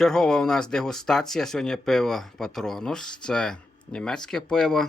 Чергова у нас дегустація. Сьогодні пиво Патронус. Це німецьке пиво.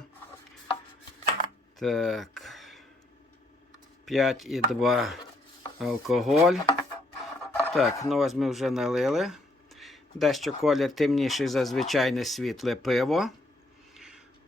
Так. 5,2 алкоголь. Так, ну ось ми вже налили. Дещо колір темніший за звичайне світле пиво.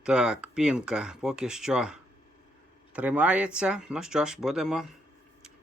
Так, пінка поки що тримається. Ну що ж, будемо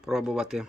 пробувати.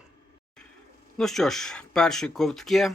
Ну що ж, перші ковтки,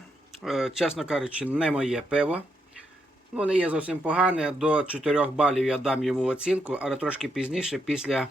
чесно кажучи, не моє пиво. Ну, не є зовсім погане. До 4 балів я дам йому оцінку, але трошки пізніше, після,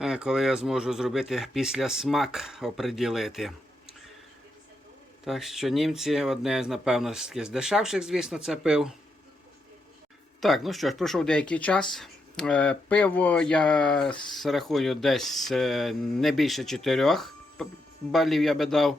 е, коли я зможу зробити після смак оприділити. Так що німці одне з, напевно, з дешевших, звісно, це пив. Так, ну що ж, пройшов деякий час. Е, Пиво я рахую десь е, не більше 4 балів я би дав.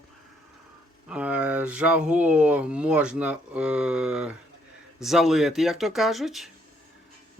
Жагу можна е, залити, як то кажуть.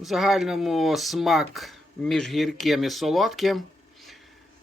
В загальному смак між гірким і солодким.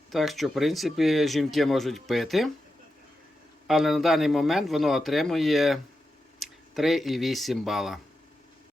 Так що, в принципі, жінки можуть пити. Але на даний момент воно отримує 3,8 бала.